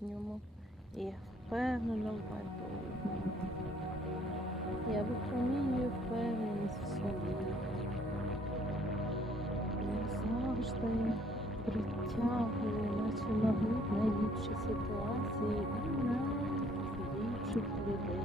внутрішньому і впевнено в майбутньому. Я випромінюю впевненість в собі. Я завжди притягую, наче магнит найліпші ситуації і найліпших людей.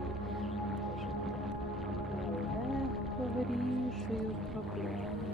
Легко вирішую проблеми.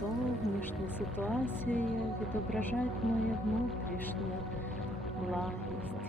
зовнішні ситуації відображають моє внутрішнє благість.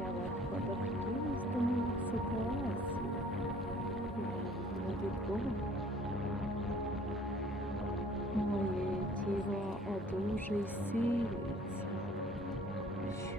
Я легко адаптуюсь до моїх ситуацій. Я відомо. Моє тіло одужує і силиться.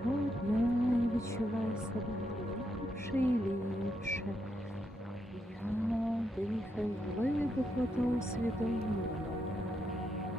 Щодня я відчуваю себе ліпше і ліпше. Я дихаю глибоко та усвідомлено.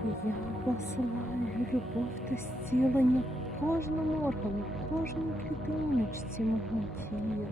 Я посилаю любов та зцілення кожному органу, кожній клітиночці мого тіла.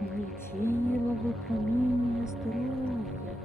Моє тіло випромінює здоров'я.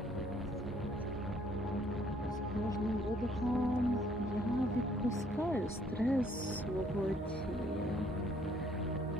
З кожним видихом я відпускаю стрес свого тіла.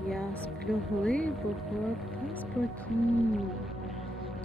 Я сплю глибоко та спокійно.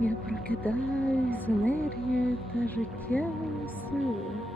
Я прокидаюсь з енергією та життєвою силою.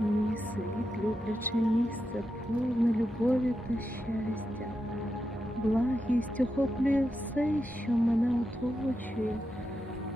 Мій світ любляче місце, повне любові та щастя. Благість охоплює все, що мене оточує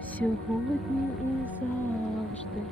сьогодні і завжди.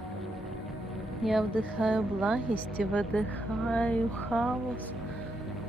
Я вдихаю благість і видихаю хаос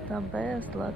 та безлад.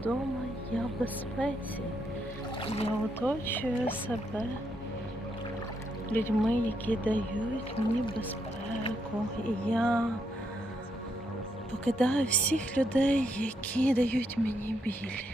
Вдома я в безпеці. Я оточую себе людьми, які дають мені безпеку. І я покидаю всіх людей, які дають мені біль.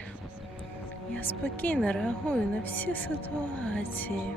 Я спокійно реагую на всі ситуації.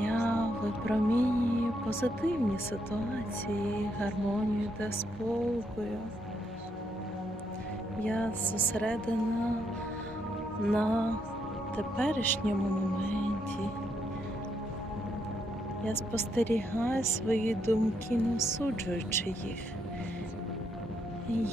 Я випромінюю позитивні ситуації, гармонію та спокою. Я зосередена на теперішньому моменті. Я спостерігаю свої думки, не осуджуючи їх.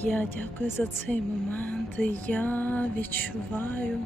Я дякую за цей момент. Я відчуваю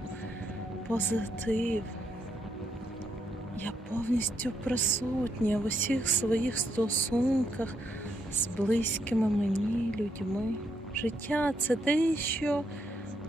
позитив. Я повністю присутня в усіх своїх стосунках з близькими мені людьми. Життя це те, що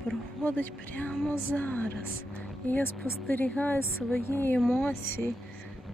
проходить прямо зараз. І я спостерігаю свої емоції,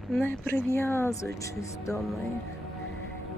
не прив'язуючись до них.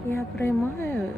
Я приймаю